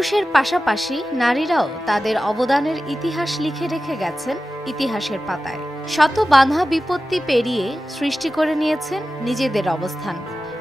পুরুষের পাশাপাশি নারীরাও তাদের অবদানের ইতিহাস লিখে রেখে গেছেন ইতিহাসের পাতায়। শত বাধা বিপত্তি পেরিয়ে সৃষ্টি করে নিয়েছেন নিজেদের অবস্থান।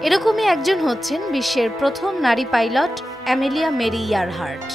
এরকমই একজন হচ্ছেন বিশ্বের প্রথম নারী pilot Amelia Mary Earhart.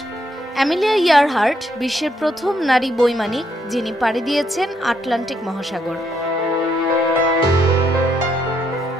Amelia Earhart বিশ্বের প্রথম নারী বৈমানিক যিনি পাড়ি দিয়েছেন আটলান্টিক মহাসাগর।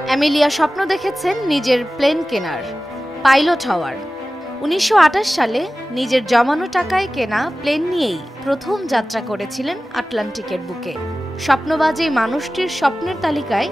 অ্যামেলিয়া স্বপ্ন দেখেছেন নিজের প্লেন কেনার, পাইলট হওয়ার। উনিশশো আটাশ সালে নিজের জমানো টাকায় কেনা প্লেন নিয়েই প্রথম যাত্রা করেছিলেন আটলান্টিকের বুকে। স্বপ্নবাজ মানুষটির স্বপ্নের তালিকায়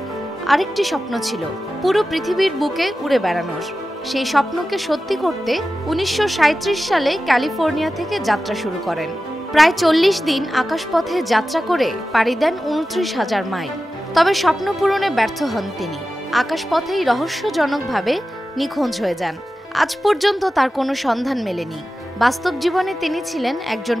আরেকটি স্বপ্ন ছিল, পুরো পৃথিবীর বুকে উড়ে বেড়ানোর। সেই স্বপ্নকে সত্যি করতে উনিশশো সাঁইত্রিশ সালে ক্যালিফোর্নিয়া থেকে যাত্রা শুরু করেন। প্রায় চল্লিশ দিন আকাশপথে যাত্রা করে পাড়ি দেন উনত্রিশ হাজার মাইল। তবে স্বপ্ন পূরণে ব্যর্থ হন তিনি। আকাশপথেই রহস্যজনকভাবে নিখোঁজ হয়ে যান। আজ পর্যন্ত তার কোনো সন্ধান মেলেনি। বাস্তব জীবনে তিনি ছিলেন একজন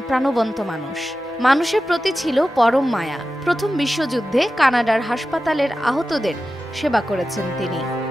প্রাণবন্ত মানুষ। মানুষের প্রতি ছিল পরম মায়া। প্রথম বিশ্বযুদ্ধে কানাডার হাসপাতালের আহতদের সেবা করেছেন তিনি।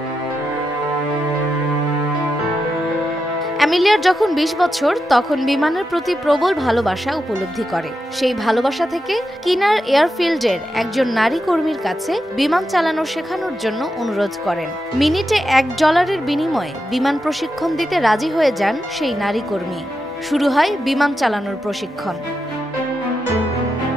অ্যামিলিয়ার যখন ২০ বছর, তখন বিমানের প্রতি প্রবল ভালোবাসা উপলব্ধি করে। সেই ভালোবাসা থেকে কিনার এয়ারফিল্ডের একজন নারী কর্মীর কাছে বিমান চালানো শেখানোর জন্য অনুরোধ করেন। মিনিটে এক ডলারের বিনিময়ে বিমান প্রশিক্ষণ দিতে রাজি হয়ে যান সেই নারী কর্মী। শুরু হয় বিমান চালানোর প্রশিক্ষণ।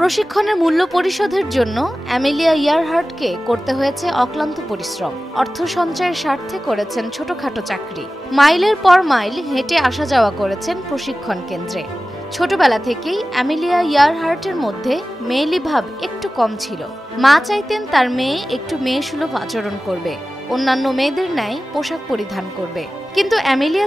প্রশিক্ষণের মূল্য পরিশোধের জন্য অ্যামেলিয়া ইয়ারহার্টকে করতে হয়েছে অক্লান্ত পরিশ্রম। অর্থ সঞ্চয়ের স্বার্থে করেছেন ছোটখাটো চাকরি। মাইলের পর মাইল হেঁটে আসা যাওয়া করেছেন প্রশিক্ষণ কেন্দ্রে। ছোটবেলা থেকেই অ্যামেলিয়া ইয়ারহার্টের মধ্যে মেয়েলি ভাব একটু কম ছিল। মা চাইতেন তার মেয়ে একটু মেয়ে সুলভ আচরণ করবে। অন্যান্য মেয়েদের ন্যায় পোশাক পরিধান করবে। কিন্তু অ্যামেলিয়া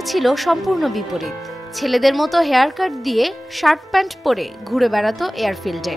ছিল সম্পূর্ণ বিপরীত। ছেলেদের মতো হেয়ার কাট দিয়ে শার্ট প্যান্ট পরে ঘুরে বেড়াতো এয়ারফিল্ডে।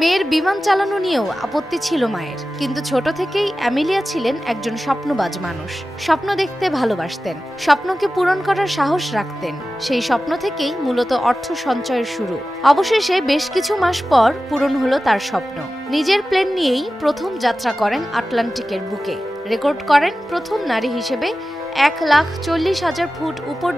মেয়ের বিমান চালানো নিয়েও আপত্তি ছিল মায়ের, কিন্তু ছোট থেকেই অ্যামিলিয়া ছিলেন একজন স্বপ্নবাজ মানুষ। স্বপ্ন দেখতে ভালোবাসতেন, স্বপ্নকে পূরণ করার সাহস রাখতেন। সেই স্বপ্ন থেকেই মূলত অর্থ সঞ্চয়ের শুরু। অবশেষে বেশ কিছু মাস পর পূরণ হলো তার স্বপ্ন। নিজের প্লেন নিয়েই প্রথম যাত্রা করেন আটলান্টিকের বুকে। রেকর্ড করেন প্রথম নারী হিসেবে এক লাখ চল্লিশ হাজার ফুট উপর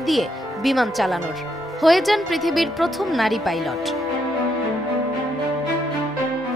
দিয়ে বিমান চালানোর। হয়ে যান পৃথিবীর প্রথম নারী পাইলট।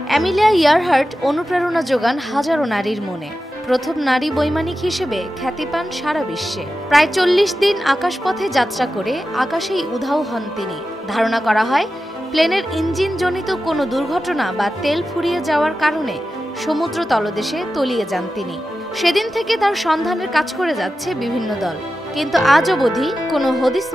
অ্যামিলিয়া ইয়ারহার্ট অনুপ্রেরণা যোগান হাজারো নারীর মনে। প্রথম নারী বৈমানিক হিসেবে খ্যাতি পান সারা বিশ্বে। প্রায় চল্লিশ দিন আকাশপথে যাত্রা করে আকাশেই উধাও হন তিনি। ধারণা করা হয়, প্লেনের ইঞ্জিন জনিত কোনো দুর্ঘটনা বা তেল ফুরিয়ে যাওয়ার কারণে সমুদ্র তলদেশে তলিয়ে যান তিনি। সেদিন থেকে তার সন্ধানের কাজ করে যাচ্ছে বিভিন্ন দল। কিন্তু আজ অবধি কোনো হদিস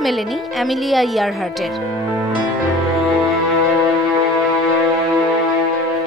মেলেনি অ্যামিলিয়া ইয়ারহার্টের।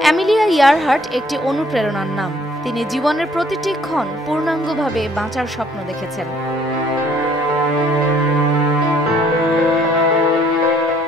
অ্যামিলিয়া ইয়ারহার্ট একটি অনুপ্রেরণার নাম। তিনি জীবনের প্রতিটি ক্ষণ পূর্ণাঙ্গভাবে বাঁচার স্বপ্ন দেখেছেন।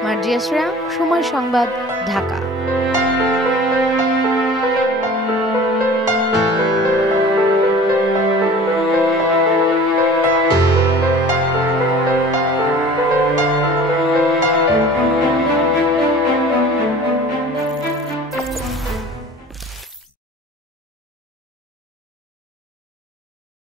মার্জিয়া শ্রেয়া, সময় সংবাদ, ঢাকা।